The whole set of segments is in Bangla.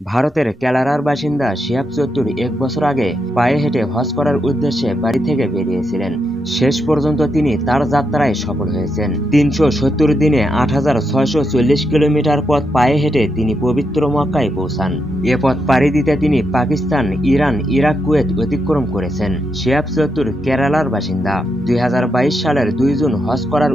ভারতের কেলারার বাসিন্দা শিহাব চত্তুর এক বছর আগে পায়ে হেঁটে হজ করার উদ্দেশ্যে বাড়ি থেকে বেরিয়েছিলেন। শেষ পর্যন্ত তিনি তার যাত্রায় সফল হয়েছেন। তিনশো সত্তর দিনে আট হাজার ছয়শো চল্লিশ কিলোমিটার পথ পায়ে হেঁটে তিনি পবিত্র মক্কায় পৌঁছান। এ পথ পাড়ি দিতে তিনি পাকিস্তান, ইরান, ইরাক, কুয়েত অতিক্রম করেছেন। শিহাব চত্তুর কেরালার বাসিন্দা। দুই হাজার বাইশ সালের দুই জুন হজ করার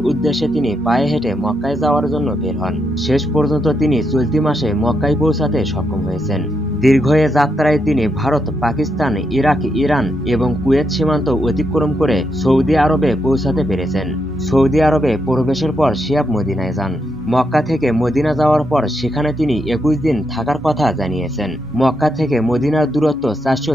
উদ্দেশ্যে তিনি পায়ে হেঁটে মক্কায় যাওয়ার জন্য বের হন। শেষ পর্যন্ত তিনি চলতি মাসে মক্কায় পৌঁছাতে সক্ষম হয়েছেন দীর্ঘ এ যাত্রায় তিনি ভারত, পাকিস্তান, ইরাক, ইরান এবং কুয়েত সীমান্ত অতিক্রম করে সৌদি আরবে পৌঁছাতে পেরেছেন। সৌদি আরবে প্রবেশের পর শিয়াব মদিনায় যান। মক্কা থেকে মদিনা যাওয়ার পর সেখানে তিনি একুশ দিন থাকার কথা জানিয়েছেন। মক্কা থেকে মদিনার দূরত্ব চারশো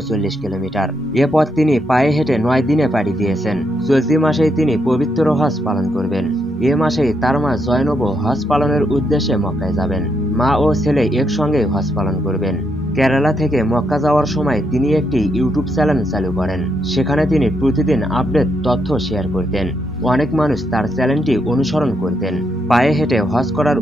চল্লিশ কিলোমিটার। এ পথ তিনি পায়ে হেঁটে নয় দিনে পাড়ি দিয়েছেন। চলতি মাসেই তিনি পবিত্র হজ পালন করবেন। এ মাসেই তার মা জয়নব হজ পালনের উদ্দেশ্যে মক্কায় যাবেন। মা ও ছেলে একসঙ্গে হজ পালন করবেন। কেরালা থেকে মক্কা যাওয়ার সময় তিনি একটি ইউটিউব চ্যানেল চালু করেন। সেখানে তিনি প্রতিদিন আপডেট তথ্য শেয়ার করতেন। অনেক মানুষ তার চ্যানেলটি অনুসরণ করতেন। পায়ে হেঁটে হজ করার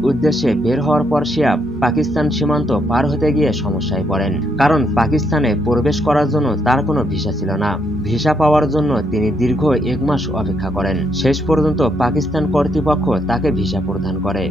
উদ্দেশ্যে বের হওয়ার পর শিয়াব পাকিস্তান সীমান্ত পার হতে গিয়ে সমস্যায় পড়েন। কারণ পাকিস্তানে প্রবেশ করার জন্য তার কোনো ভিসা ছিল না। ভিসা পাওয়ার জন্য তিনি দীর্ঘ এক মাস অপেক্ষা করেন। শেষ পর্যন্ত পাকিস্তান কর্তৃপক্ষ তাকে ভিসা প্রদান করে।